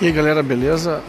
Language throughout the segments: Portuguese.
E aí galera, beleza?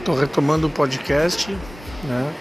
Estou uh, retomando o podcast. Né?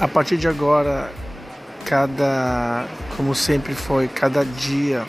A partir de agora, cada, como sempre foi, cada dia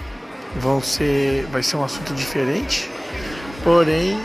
vão ser, vai ser um assunto diferente. Porém,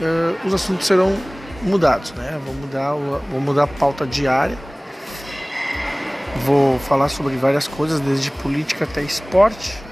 uh, os assuntos serão mudados, né? Vou mudar, vou mudar a pauta diária. Vou falar sobre várias coisas, desde política até esporte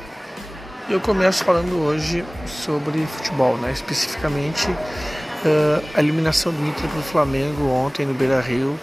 eu começo falando hoje sobre futebol, né? especificamente uh, a eliminação do Inter para o Flamengo ontem no Beira Rio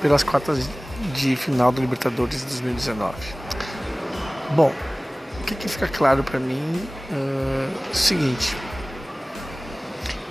pelas quartas de final da Libertadores de 2019. Bom, o que, que fica claro para mim uh, seguinte: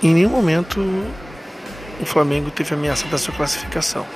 em nenhum momento o Flamengo teve ameaça da sua classificação.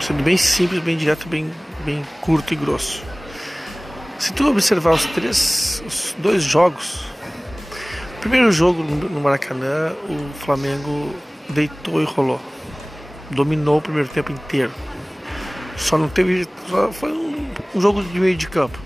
Sendo bem simples, bem direto, bem, bem curto e grosso. Se tu observar os três, os dois jogos, primeiro jogo no Maracanã, o Flamengo deitou e rolou, dominou o primeiro tempo inteiro. Só não teve, só foi um, um jogo de meio de campo,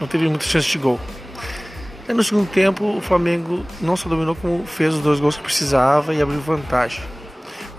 não teve muita chance de gol. No segundo tempo, o Flamengo não só dominou, como fez os dois gols que precisava e abriu vantagem.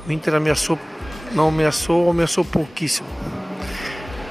O Inter ameaçou, não ameaçou, ameaçou pouquíssimo.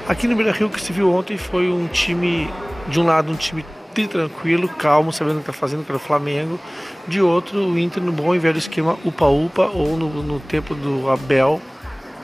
Aqui no Beira Rio que se viu ontem foi um time, de um lado um time tranquilo, calmo, sabendo o que está fazendo, que era o Flamengo, de outro o Inter no bom e velho esquema upa-upa ou no, no tempo do Abel,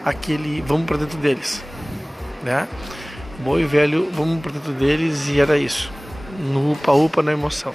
aquele vamos para dentro deles, né? Bom e velho, vamos para dentro deles e era isso. No upa-upa, na emoção.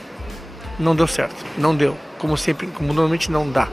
Não deu certo, não deu. Como sempre, como normalmente não dá.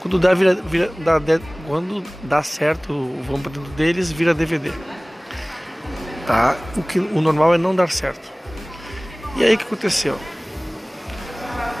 Quando dá, vira, vira dá, quando dá certo, vamos para dentro deles, vira DVD tá? O que o normal é não dar certo. E aí o que aconteceu?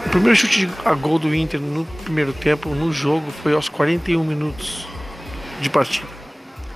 O primeiro chute a gol do Inter no primeiro tempo, no jogo, foi aos 41 minutos de partida.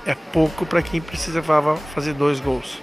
É pouco para quem precisava fazer dois gols.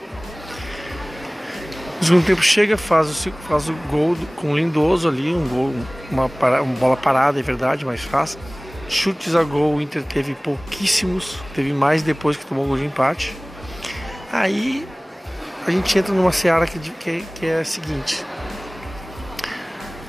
No segundo tempo chega, faz o, faz o gol com o Lindoso ali, um gol, uma, para, uma bola parada, é verdade, mais fácil. Chutes a gol, o Inter teve pouquíssimos, teve mais depois que tomou o gol de empate. Aí a gente entra numa seara que, que, que é a seguinte.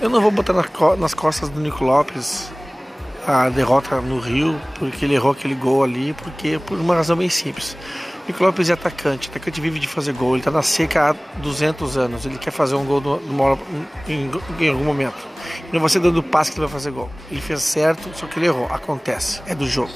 Eu não vou botar nas costas do Nico Lopes a derrota no Rio, porque ele errou aquele gol ali, porque por uma razão bem simples. Nico Lopes é atacante, atacante vive de fazer gol, ele está na seca há 200 anos, ele quer fazer um gol em, em, algum momento. E não vai ser dando passe que ele vai fazer gol. Ele fez certo, só que ele errou, acontece, é do jogo.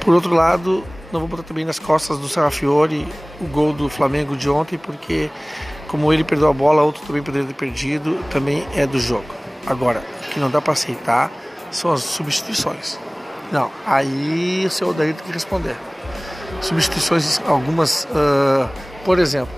Por outro lado, não vou botar também nas costas do Sarafiori o gol do Flamengo de ontem, porque como ele perdeu a bola, outro também poderia ter perdido, também é do jogo. Agora, o que não dá para aceitar são as substituições. Não, aí o seu Odair tem que responder. Substituições, algumas, uh, por exemplo,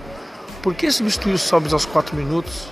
por que substituir o Sobis aos 4 minutos?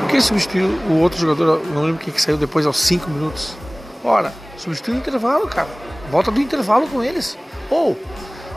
Por que substituir o outro jogador, não lembro quem que saiu depois, aos 5 minutos? Ora, substitui no intervalo, cara. Volta do intervalo com eles. Ou,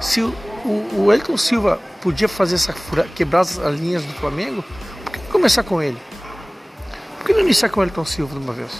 se o, o, Elton Silva podia fazer essa quebrar as linhas do Flamengo, por que começar com ele? Por que não iniciar com o Elton Silva de uma vez?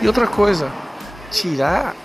E outra coisa, tirar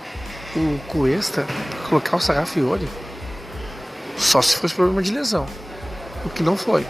o Cuesta, colocar o Sarafiori, só se fosse problema de lesão. O que não foi.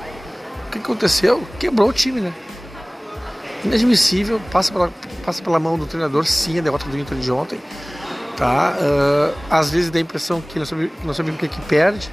O que aconteceu? Quebrou o time, né? Inadmissível, passa pela, passa pela mão do treinador, sim, a derrota do Inter de ontem. Tá? Uh, às vezes dá a impressão que não sabe, não o que, que perde.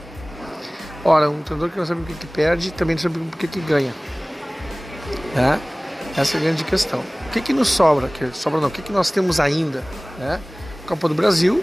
Ora, um treinador que não sabe o que, que perde também não sabe o que, que ganha. Né? Essa é a grande questão. O que, que nos sobra? Que sobra não, o que, que nós temos ainda? Né? Copa do Brasil,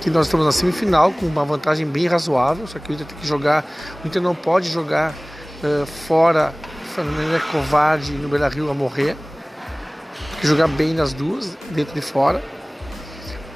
que nós estamos na semifinal com uma vantagem bem razoável, só que o Inter tem que jogar, o Inter não pode jogar uh, fora, Fernando é covarde no Beira Rio a morrer, tem que jogar bem nas duas, dentro e fora.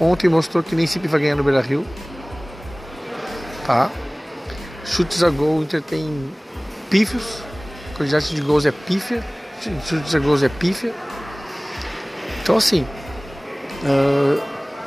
Ontem mostrou que nem sempre vai ganhar no Beira Rio. Tá? Chutes a gol, o Inter tem pífios. Quantidade de gols é pífia. Chutes a gols é pífia. Então assim, uh,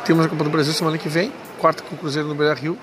temos a Copa do Brasil semana que vem, quarta com o Cruzeiro no Beira Rio,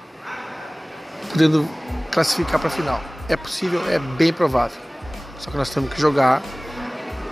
podendo classificar para a final. É possível, é bem provável. Só que nós temos que jogar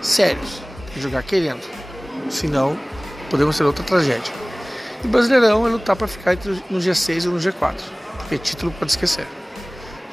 sérios, tem que jogar querendo. Senão, podemos ter outra tragédia. E Brasileirão é lutar para ficar no G6 e no G4, porque título pode esquecer.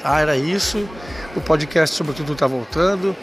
Tá, era isso. O podcast, sobretudo, está voltando.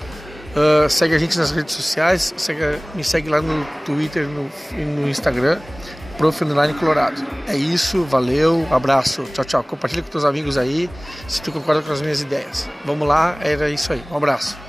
Uh, segue a gente nas redes sociais, segue, me segue lá no Twitter no, e no Instagram, Prof. Underline Colorado. É isso, valeu, abraço, tchau, tchau. Compartilha com teus amigos aí, se tu concorda com as minhas ideias. Vamos lá, era isso aí. Um abraço.